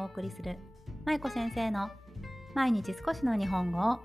がお送りする舞子先生の毎日少しの日本語を。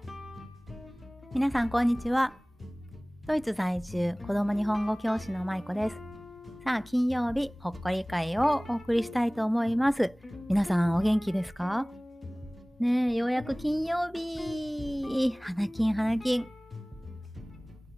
皆さんこんにちは。ドイツ在住子供日本語教師の舞子です。さあ金曜日ほっこり会をお送りしたいと思います。皆さんお元気ですか？ねえようやく金曜日。花金花金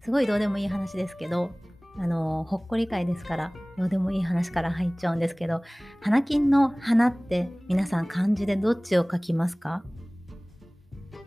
すごいどうでもいい話ですけどあのほっこり会ですから。どうでもいい話から入っちゃうんですけど花金の花って皆さん漢字でどっちを書きますか？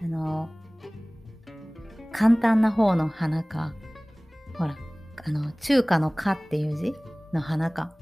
あの簡単な方の花かほらあの中華の「か」っていう字？の花か。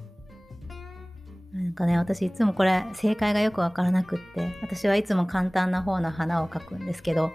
なんかね私いつもこれ正解がよくわからなくって私はいつも簡単な方の花を描くんですけど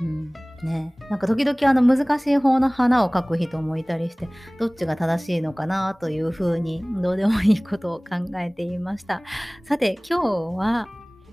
うん。ね、なんか時々あの難しい方の花を描く人もいたりしてどっちが正しいのかなというふうにどうでもいいことを考えていました。さて今日は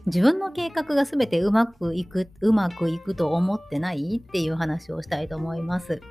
自分の計画が全てうまくいくうまくいくと思ってないっていう話をしたいと思います。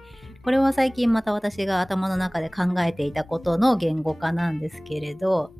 これは最近また私が頭の中で考えていたことの言語化なんですけれど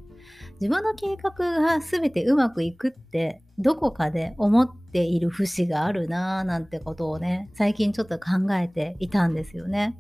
自分の計画が全てうまくいくってどこかで思っている節があるなぁなんてことをね最近ちょっと考えていたんですよね。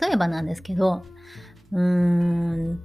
例えばなんですけどうーん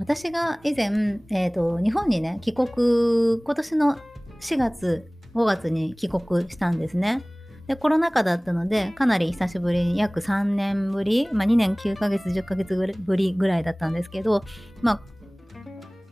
私が以前、えーと、日本にね帰国今年の4月5月に帰国したんですね。でコロナ禍だったのでかなり久しぶりに約3年ぶり、まあ、2年9ヶ月10ヶ月ぶりぐらいだったんですけど、ま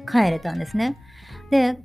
あ、帰れたんですね。で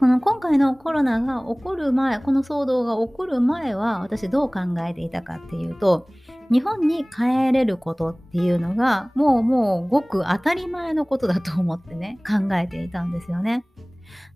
この今回のコロナが起こる前この騒動が起こる前は私どう考えていたかっていうと日本に帰れることっていうのがもうもうごく当たり前のことだと思ってね考えていたんですよね。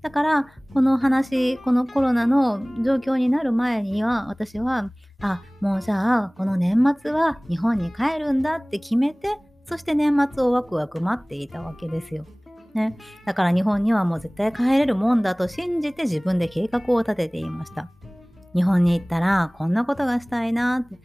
だからこの話このコロナの状況になる前には私はあもうじゃあこの年末は日本に帰るんだって決めてそして年末をワクワク待っていたわけですよ。ね、だから日本にはもう絶対帰れるもんだと信じて自分で計画を立てていました。日本に行ったらこんなことがしたいなって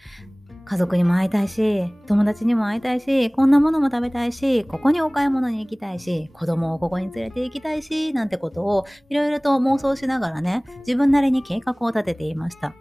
家族にも会いたいし友達にも会いたいしこんなものも食べたいしここにお買い物に行きたいし子供をここに連れて行きたいしなんてことをいろいろと妄想しながらね自分なりに計画を立てていました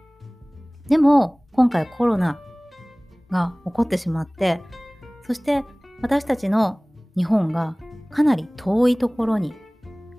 でも今回コロナが起こってしまってそして私たちの日本がかなり遠いところに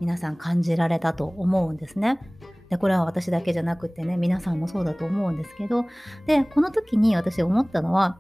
皆さん感じられたと思うんですね。でこれは私だけじゃなくてね皆さんもそうだと思うんですけどでこの時に私思ったのは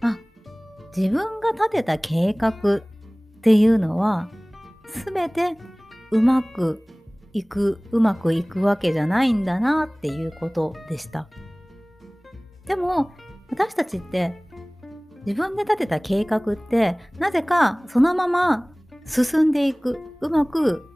あ自分が立てた計画っていうのは全てうまくいくうまくいくわけじゃないんだなっていうことでした。でも私たちって自分で立てた計画ってなぜかそのまま進んでいくうまく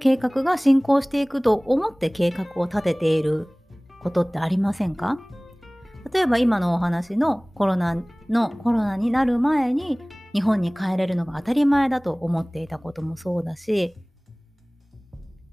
計画が進行していくと思って計画を立てていることってありませんか？例えば今のお話のコロナのコロナになる前に日本に帰れるのが当たり前だと思っていたこともそうだし、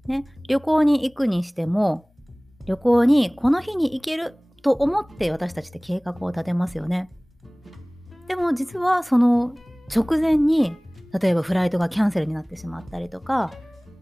ね、旅行に行くにしても旅行にこの日に行けると思って私たちって計画を立てますよね。でも実はその直前に例えばフライトがキャンセルになってしまったりとか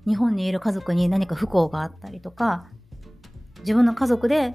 日本にいる家族に何か不幸があったりとか自分の家族で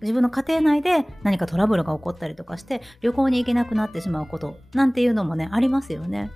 自分の家庭内で何かトラブルが起こったりとかして旅行に行けなくなってしまうことなんていうのもねありますよね。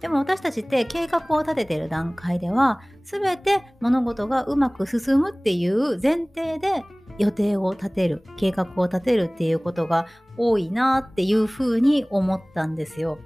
でも私たちって計画を立ててる段階では全て物事がうまく進むっていう前提で予定を立てる計画を立てるっていうことが多いなっていうふうに思ったんですよ。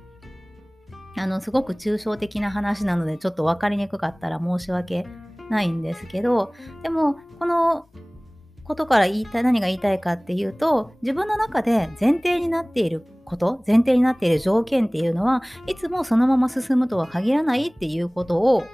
あのすごく抽象的な話なのでちょっと分かりにくかったら申し訳ないんですけどでもこのことから言いたい何が言いたいかっていうと自分の中で前提になっていること前提になっている条件っていうのはいつもそのまま進むとは限らないっていうことを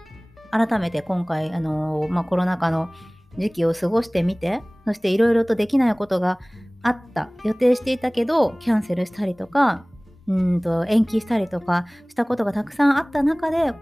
改めて今回あの、まあ、コロナ禍の時期を過ごしてみてそしていろいろとできないことがあった予定していたけどキャンセルしたりとかうんと延期したりとかしたことがたくさんあった中で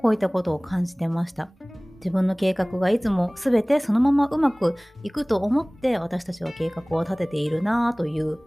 こういったことを感じてました。自分の計画がいつも全てそのままうまくいくと思って私たちは計画を立てているなという、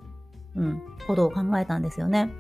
うん、ことを考えたんですよね。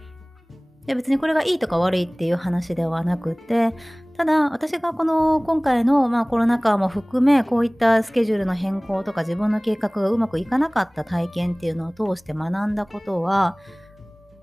で別にこれがいいとか悪いっていう話ではなくてただ私がこの今回の、まあ、コロナ禍も含めこういったスケジュールの変更とか自分の計画がうまくいかなかった体験っていうのを通して学んだことは、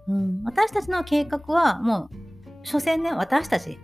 うん、私たちの計画はもう所詮ね私たち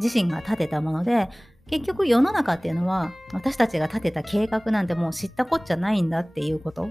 自身が立てたもので結局世の中っていうのは私たちが立てた計画なんてもう知ったこっちゃないんだっていうこと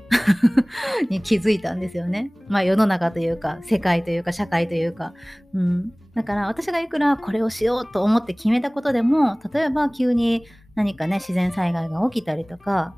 に気づいたんですよね。まあ世の中というか世界というか社会というか。うん、だから私がいくらこれをしようと思って決めたことでも例えば急に何かね自然災害が起きたりとか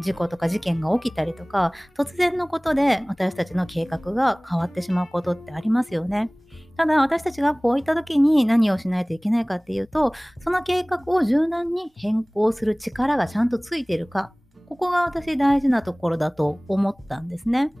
事故とか事件が起きたりとか突然のことで私たちの計画が変わってしまうことってありますよね。ただ私たちがこういった時に何をしないといけないかっていうとその計画を柔軟に変更する力がちゃんとついてるかここが私大事なところだと思ったんですね。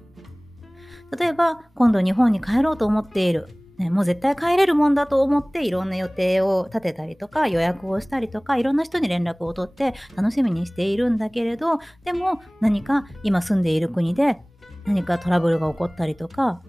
例えば今度日本に帰ろうと思っているね、もう絶対帰れるもんだと思っていろんな予定を立てたりとか予約をしたりとかいろんな人に連絡を取って楽しみにしているんだけれどでも何か今住んでいる国で何かトラブルが起こったりとか、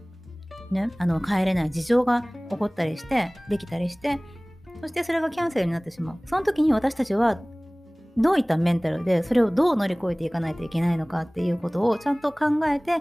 ね、あの帰れない事情が起こったりしてできたりしてそしてそれがキャンセルになってしまう。その時に私たちはどういったメンタルでそれをどう乗り越えていかないといけないのかっていうことをちゃんと考えて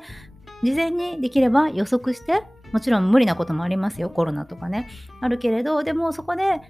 事前にできれば予測してもちろん無理なこともありますよコロナとかね。あるけれどでもそこで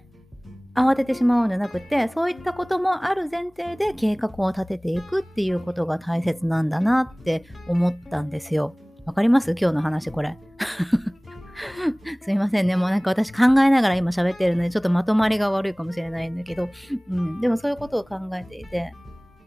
慌ててしまうんじゃなくてそういったこともある前提で計画を立てていくっていうことが大切なんだなって思ったんですよ。わかります？今日の話これ。すいませんね。もうなんか私考えながら今喋ってるのでちょっとまとまりが悪いかもしれないんだけど、うん、でもそういうことを考えていて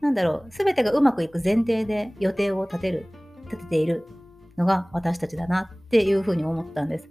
なんだろう。全てがうまくいく前提で予定を立てる立てている。のが私たちだなっていうふうに思ったんです。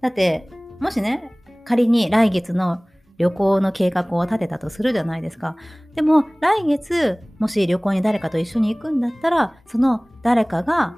だって、もしね、仮に来月の旅行の計画を立てたとするじゃないですか。でも来月もし旅行に誰かと一緒に行くんだったらその誰かが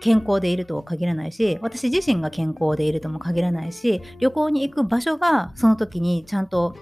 健康でいるとは限らないし私自身が健康でいるとも限らないし旅行に行く場所がその時にちゃんと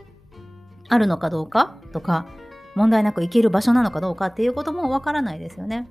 あるのかどうかとか問題なく行ける場所なのかどうかっていうこともわからないですよね。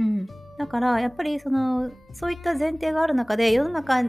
うん、だからやっぱりそのそういった前提がある中で世の中う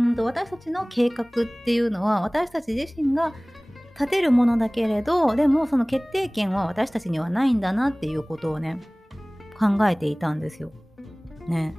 んと私たちの計画っていうのは私たち自身が立てるものだけれどでもその決定権は私たちにはないんだなっていうことをね考えていたんですよ。ね。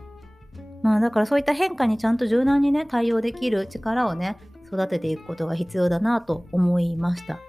まあだからそういった変化にちゃんと柔軟にね対応できる力をね育てていくことが必要だなと思いました。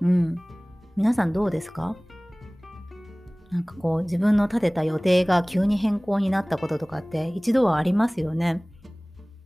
うん。皆さんどうですか？なんかこう自分の立てた予定が急に変更になったこととかって一度はありますよね。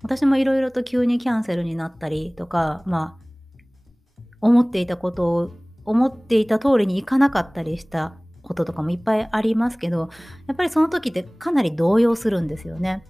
私もいろいろと急にキャンセルになったりとか、まあ、思っていたことを思っていた通りにいかなかったりしたこととかもいっぱいありますけど、やっぱりその時ってかなり動揺するんですよね。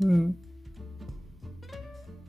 うん。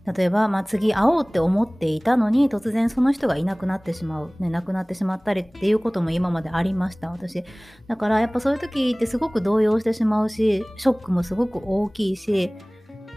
例えば、まあ、次会おうって思っていたのに突然その人がいなくなってしまう、ね、亡くなってしまったりっていうことも今までありました私だからやっぱそういう時ってすごく動揺してしまうしショックもすごく大きいし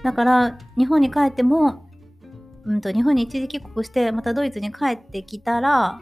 だから日本に帰っても、うんと、日本に一時帰国してまたドイツに帰ってきたら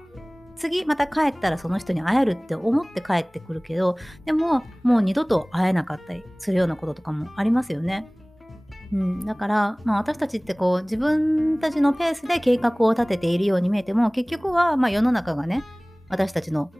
次また帰ったらその人に会えるって思って帰ってくるけどでももう二度と会えなかったりするようなこととかもありますよね。うん、だから、まあ、私たちってこう自分たちのペースで計画を立てているように見えても結局はま世の中がね私たちの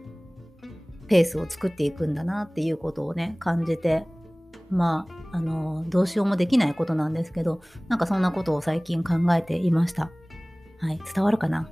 ペースを作っていくんだなっていうことをね感じてまああのどうしようもできないことなんですけどなんかそんなことを最近考えていました。はい、伝わるかな？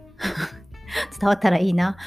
伝わったらいいな？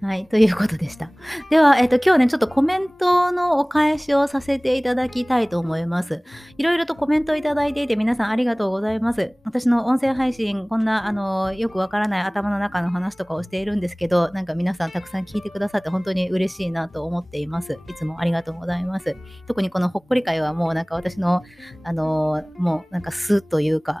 はい、ということでした。では、えっ、ー、と、今日ね、ちょっとコメントのお返しをさせていただきたいと思います。いろいろとコメントをいただいていて、皆さんありがとうございます。私の音声配信、こんな、あの、よくわからない頭の中の話とかをしているんですけど、なんか皆さんたくさん聞いてくださって本当に嬉しいなと思っています。いつもありがとうございます。特にこのほっこり会はもうなんか私の、あの、もうなんか素というか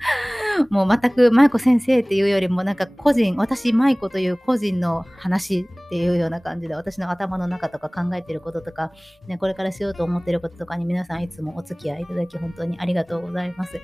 もう全く舞子先生っていうよりもなんか個人私舞子という個人の話っていうような感じで私の頭の中とか考えてることとか、ね、これからしようと思ってることとかに皆さんいつもお付き合いいただき本当にありがとうございます。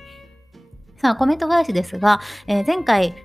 さあコメント返しですが、えー、前回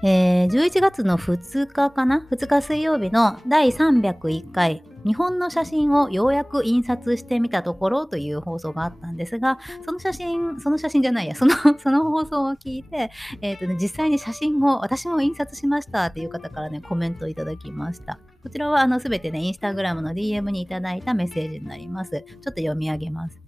えー、11月の2日かな ?2 日水曜日の第301回日本の写真をようやく印刷してみたところという放送があったんですがその写真その写真じゃないやその その放送を聞いて、えーとね、実際に写真を私も印刷しましたっていう方からねコメントいただきましたこちらはあの全てねインスタグラムの DM にいただいたメッセージになりますちょっと読み上げます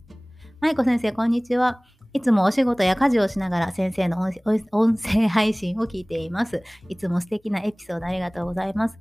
舞子先生こんにちはいつもお仕事や家事をしながら先生の音声配信を聞いています。いつも素敵なエピソードありがとうございます。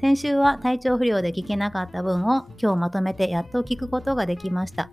先週は体調不良で聞けなかった分を今日まとめてやっと聞くことができました。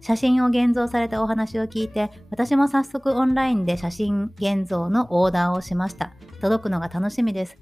写真を現像されたお話を聞いて、私も早速オンラインで写真現像のオーダーをしました。届くのが楽しみです。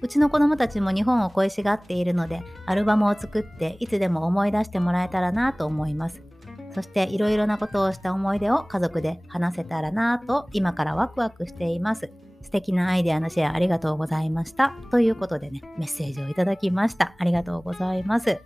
うちの子供たちも日本を恋しがっているので、アルバムを作っていつでも思い出してもらえたらなと思います。そしていろいろなことをした思い出を家族で話せたらなと今からワクワクしています。素敵なアイデアのシェアありがとうございました。ということでね、メッセージをいただきました。ありがとうございます。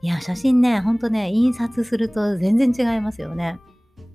いや、写真ね、ほんとね、印刷すると全然違いますよね。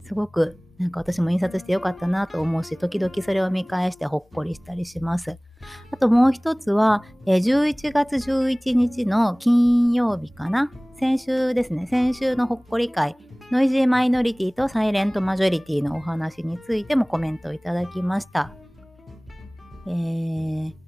すごくなんか私も印刷してよかったなと思うし、時々それを見返してほっこりしたりします。あともう一つは、え11月11日の金曜日かな？先週ですね、先週のほっこり会、ノイジーマイノリティとサイレントマジョリティのお話についてもコメントをいただきました。えー、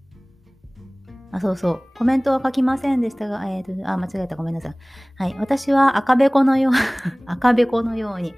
あ、そうそう。コメントは書きませんでしたが、えーと、あ、間違えた。ごめんなさい。はい。私は赤べこのよう、赤べこのように、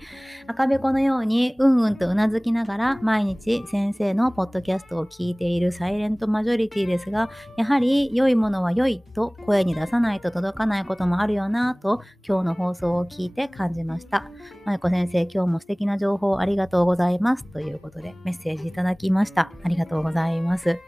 赤べこのように、うんうんとうなずきながら、毎日先生のポッドキャストを聞いているサイレントマジョリティですが、やはり良いものは良いと声に出さないと届かないこともあるよなと、今日の放送を聞いて感じました。まゆこ先生、今日も素敵な情報ありがとうございます。ということで、メッセージいただきました。ありがとうございます。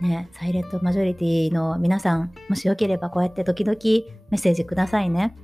ね、サイレントマジョリティの皆さん、もしよければこうやって時々メッセージくださいね。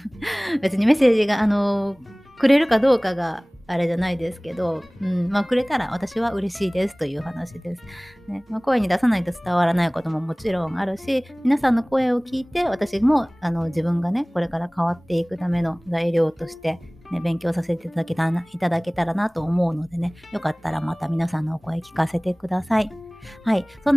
別にメッセージが、あの、くれるかどうかがあれじゃないですけど、うん、まあ、くれたら私は嬉しいですという話です。ねまあ、声に出さないと伝わらないことももちろんあるし、皆さんの声を聞いて、私もあの自分がね、これから変わっていくための材料として、ね、勉強させていただけたいただけたらなと思うのでね、よかったらまた皆さんのお声聞かせてください。はい。そん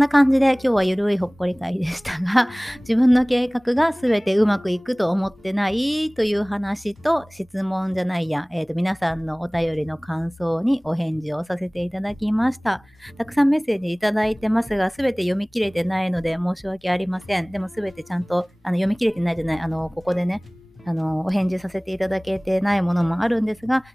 な感じで今日はゆるいほっこり会でしたが、自分の計画が全てうまくいくと思ってないという話と質問じゃないや、えっ、ー、と、皆さんのお便りの感想にお返事をさせていただきました。たくさんメッセージいただいてますが、全て読み切れてないので申し訳ありません。でも全てちゃんとあの読み切れてないじゃない、あの、ここでね、あのお返事させていただけてないものもあるんですが、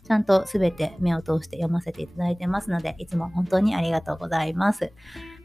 ちゃんと全て目を通して読ませていただいてますので、いつも本当にありがとうございます。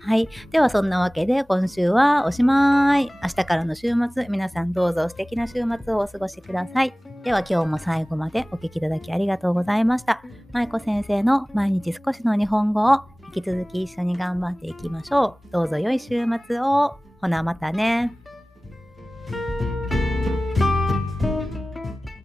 はい。ではそんなわけで今週はおしまい。明日からの週末、皆さんどうぞ素敵な週末をお過ごしください。では今日も最後までお聴きいただきありがとうございました。舞子先生の毎日少しの日本語を引き続き一緒に頑張っていきましょう。どうぞ良い週末を。ほなまたね。